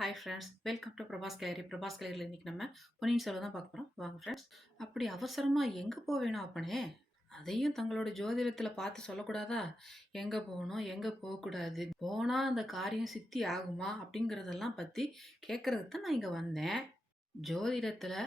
Hi friends welcome to Prabhas gallery Prabhas கேலரியில் இன்றைக்கி நம்ம பொன்னியின் செல்வம் தான் பார்க்க போகிறோம் வாங்க ஃப்ரெண்ட்ஸ் அப்படி அவசரமாக எங்கே போக வேணும் அப்பனே? அதையும் தங்களோட ஜோதிடத்தில் பார்த்து சொல்லக்கூடாதா? எங்கே போகணும் எங்கே போகக்கூடாது? போனால் அந்த காரியம் சித்தி ஆகுமா? அப்படிங்கிறதெல்லாம் பற்றி கேட்குறதுக்கு தான் நான் இங்கே வந்தேன். ஜோதிடத்தில்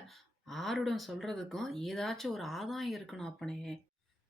ஆருடம் சொல்கிறதுக்கும் ஏதாச்சும் ஒரு ஆதாயம் இருக்கணும் அப்பனே.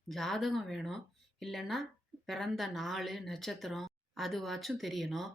ஜாதகம் வேணும். இல்லைன்னா பிறந்த நாள் நட்சத்திரம் அதுவாச்சும் தெரியணும்.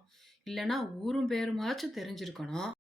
இல்லைன்னா ஊரும் பேருமாச்சும் தெரிஞ்சிருக்கணும்.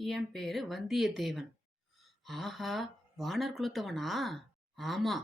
என் பேரு வந்தியத்தேவன். ஆஹா வானர் குலத்தவனா? ஆமா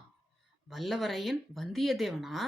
வல்லவரையன் வந்தியத்தேவனா?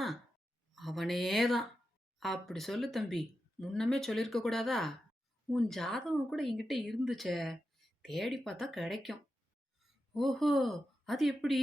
அவனே தான் அப்படி சொல்லு தம்பி முன்னமே சொல்லியிருக்க கூடாதா? உன் ஜாதகம் கூட என்கிட்ட இருந்துச்சே தேடி பார்த்தா கிடைக்கும். ஓஹோ அது எப்படி?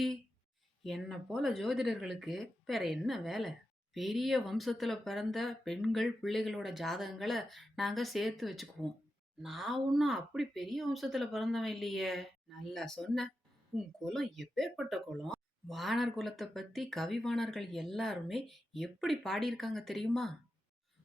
என்னை போல ஜோதிடர்களுக்கு வேற என்ன வேலை? பெரிய வம்சத்துல பிறந்த பெண்கள் பிள்ளைகளோட ஜாதகங்களை நாங்க சேர்த்து வச்சுக்குவோம். நான் ஒன்றும் அப்படி பெரிய வம்சத்துல பிறந்தவன் இல்லையே. நல்லா சொன்ன. உன் குலம் எப்பேற்பட்ட குலம்? வானர் குலத்தை பத்தி கவிவாணர்கள் எல்லாருமே எப்படி பாடியிருக்காங்க தெரியுமா?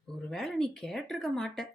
ஒருவேளை நீ கேட்டிருக்க மாட்ட.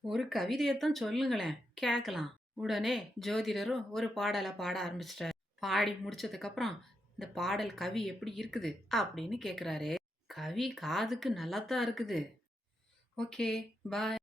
ஒரு கவிதையத்தான் சொல்லுங்களேன். கேட்கலாம். உடனே ஜோதிடரும் ஒரு பாடலை பாட ஆரம்பிச்சிட்டார். பாடி முடிச்சதுக்கப்புறம் இந்த பாடல் கவி எப்படி இருக்குது அப்படின்னு கேட்குறாரு கவி காதுக்கு நல்லா தான் இருக்குது. Okay bye.